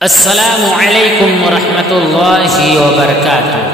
असलकम वरहमतुल्लाहि वबरकातुह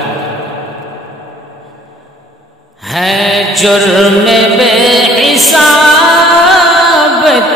है जुर्म बेहिसाब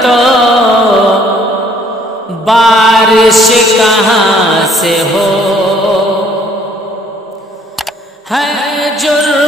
तो बारिश कहाँ से हो है जुर्म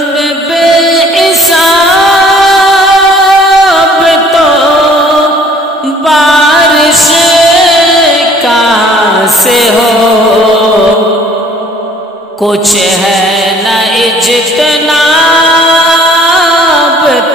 कुछ है न इजतनाब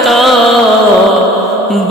तो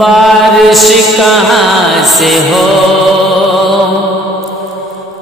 बारिश कहाँ से हो?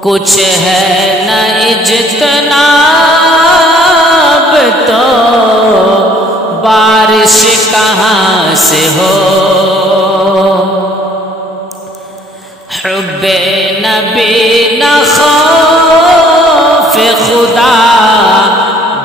कुछ है न इजतनाब तो बारिश कहाँ से हो? हुब्बे नबी न खौफ खुदा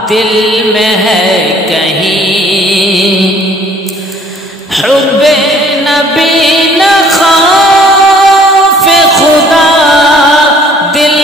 दिल में है कहीं। हुब्बे नबी न खौफ, खुदा दिल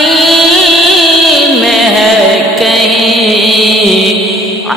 में है कहीं।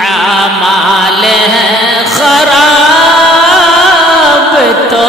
आमाल है खराब तो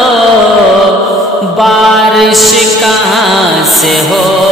बारिश कहाँ से हो?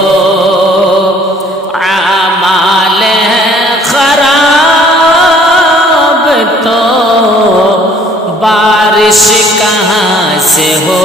बारिश कहाँ से हो?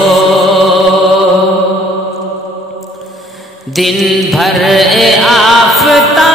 दिन भर ए आफताब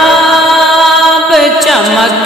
चमकता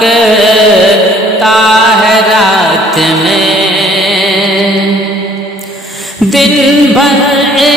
है रात में। दिन भर ए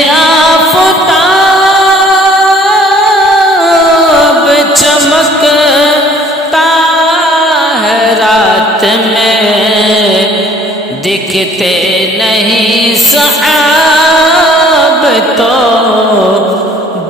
दिखते नहीं साहब तो।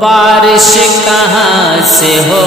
बारिश कहाँ से हो?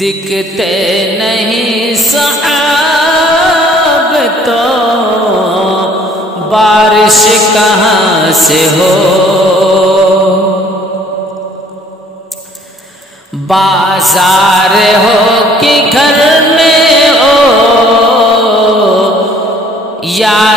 दिखते नहीं साहब तो। बारिश कहाँ से हो? बाज़ार हो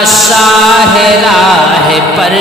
या शाहराह पर।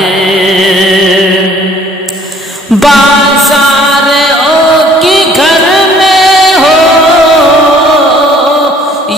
बाज़ार हो कि घर में हो,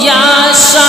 या शाहराह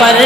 पर।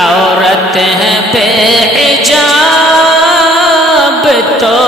औरत है बेजाब तो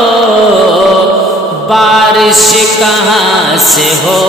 बारिश कहाँ से हो?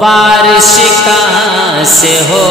बारिश कहाँ से हो?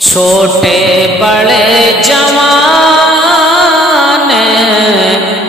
छोटे बड़े जवान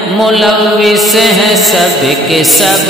मुलविस हैं सब के सब।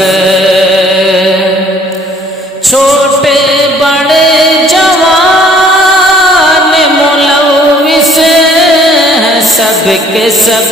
छोटे बड़े जवान मुलविस हैं सब के सब।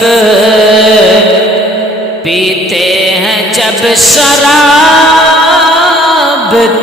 पीते जब शराब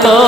तो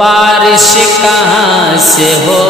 बारिश कहाँ से हो?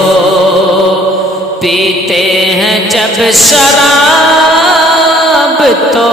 पीते हैं जब शराब तो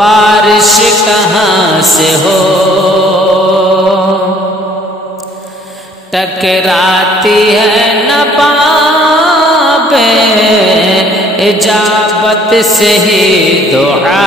बारिश कहाँ से हो? टकराती है नबाबे इजाबत से ही दुआ।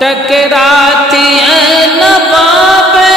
टकराती है नबाबे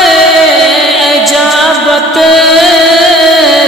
इजाबत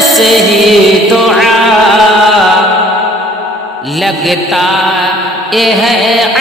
से ही दुआ। लगता यह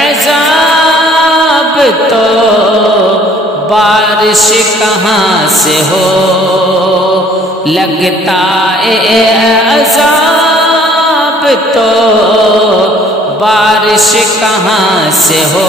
अजाब तो बारिश कहाँ से हो? लगता अजाब तो बारिश कहाँ से हो?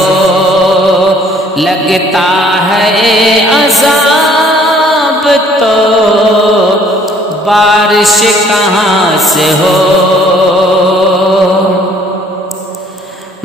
लगता है अजाब तो बारिश कहाँ से हो?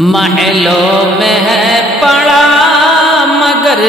महलों में है पड़ा मगर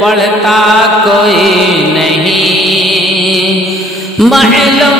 पढ़ता कोई नहीं। महलों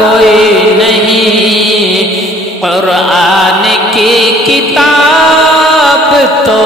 कोई नहीं। कुरान की किताब तो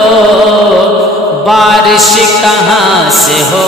बारिश कहाँ से हो?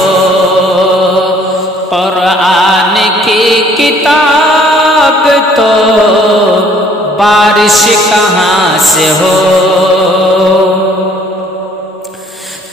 कुरान की किताब तो बारिश कहाँ से हो?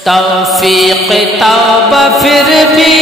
तौफीक तौबा फिर भी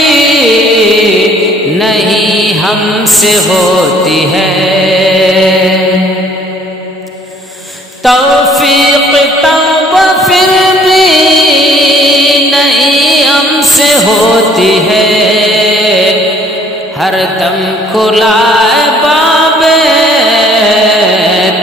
नहीं हमसे होती है। तौफीक तौबा फिर भी नहीं हमसे होती है। हर दम खुलाए बाबे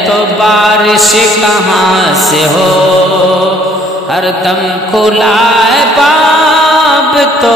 तो बारिश कहाँ से हो? हर दम खुलाए बाब तो।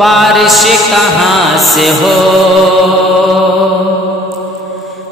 बारिश कहाँ से हो?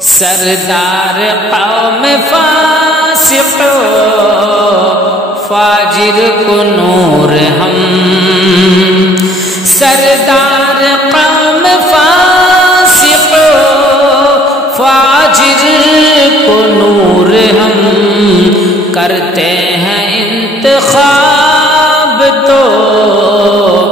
सरदार कौम फासिक फाजिर को नूर हम। सरदार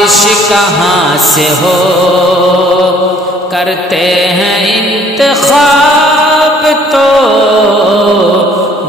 बारिश कहाँ से हो? करते हैं इंतखाब तो।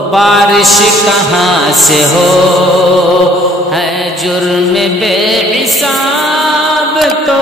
बारिश कहाँ से हो? है जुर्म बेहिसाब तो।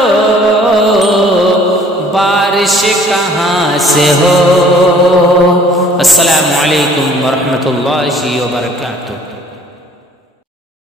बारिश कहाँ से हो? अस्सलाम वालेकुम वरहमतुल्लाहि वबरकातुह।